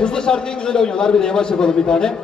Hızlı şarkıyı güzel oynuyorlar. Bir de yavaş yapalım bir tane.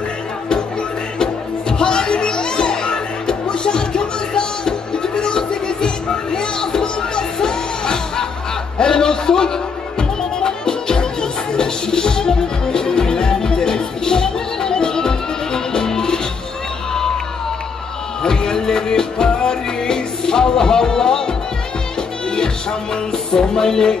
मैले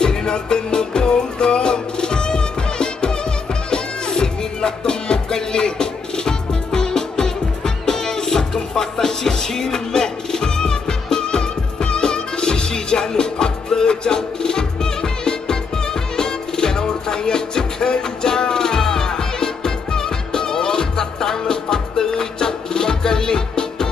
Sininatin mo buong to Siminatin mo gali Sa kumpata şişirme Şişeceğini patlayacak Ben ortaya çıkacağım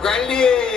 grande!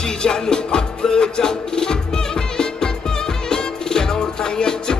Şişeceksin patlayacaksın. Ben ortaya çıkınca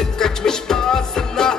Kılçık kaçmış boğazına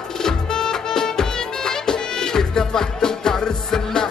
Bir de baktım karısına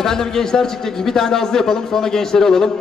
Efendim gençler çıkacak. Bir tane hızlı yapalım sonra gençleri alalım.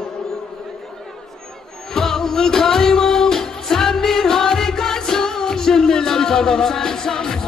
Ballı kaymağım sen bir harikasın Şimdi eller yukarıda lan.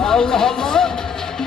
Allah Allah.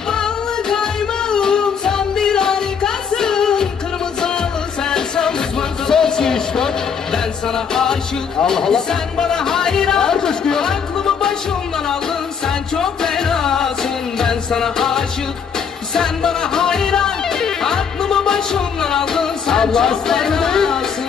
Ballı kaymağım sen bir harikasın Kırmızı halı sen samızmadın Sol giriş dön. Sana aşık. Allah Allah. Sen bana hayran. Aklımı başımdan aldın. Sen çok fenasın. Ben sana aşık. Sen bana hayran. Aklımı başımdan aldın. Sen Allah çok fenasın.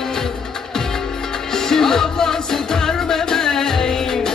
Şimdi. Ablan sıkar bebeğim.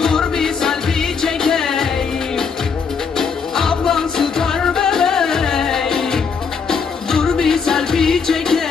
Dur bir selfie çekeyim. Ablan sıkar bebeğim. Dur bir selfie çekeyim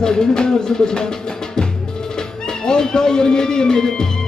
plakalar araçlar. Lütfen arasın başına. 10K 27 27.